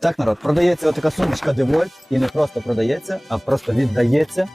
Так, народ, продається отака сумочка Девольт і не просто продається, а просто віддається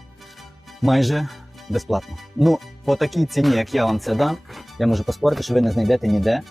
майже безплатно. Ну, по такій ціні, як я вам це дам, я можу поспорити, що ви не знайдете ніде.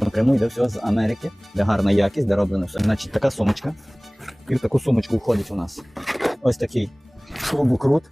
Напряму йде все з Америки, де гарна якість, де роблено все. Значить, така сумочка. І в таку сумочку входить у нас ось такий турбокрут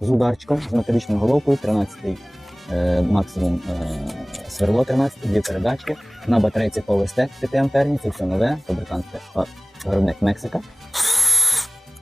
з ударчиком, з металічною головкою, 13 е, максимум е, сверло 13, дві передачки. На батарейці PowerStack 5 амперні, це все нове, фабрикант виробник Мексика.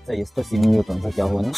Це є 107 ньютон затягування.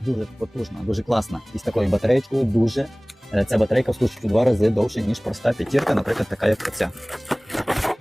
Дуже потужна, дуже класна. І з такою батарейкою дуже. е, Ця батарейка служить у два рази довше, ніж проста п'ятірка, наприклад, така як оця.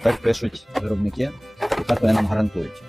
Так пишуть виробники, і так вони нам гарантують.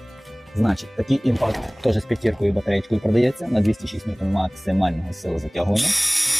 Значить, такий імпакт теж з п'ятіркою батареєчкою продається на 206 Нм максимального сили затягування.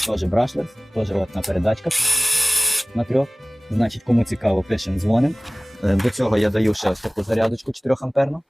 Теж брашлес, теж на передачках на трьох. Значить, кому цікаво, пишемо, дзвонимо. Е, До цього я даю ще ось таку зарядочку 4 амперну.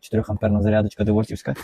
4 амперна зарядочка девольтівська.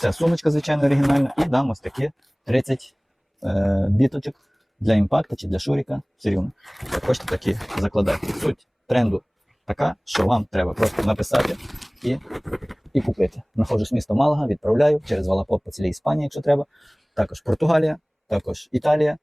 Це сумочка, звичайно, оригінальна. І дам ось такі 30 е, біточок для імпакта чи для шуріка. Все рівно. Як хочете, такі закладайте. Суть тренду така, що вам треба просто написати і, і купити. Находжусь місто Малага, відправляю через Валапоп по цілій Іспанії, якщо треба. Також Португалія, також Італія.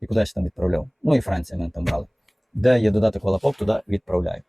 І куди ще там відправляв? Ну і Франція мене там брали. Де є додаток Валапоп, туди відправляю.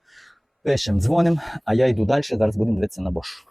Пишемо, дзвонимо, а я йду далі. Зараз будемо дивитися на Bosch.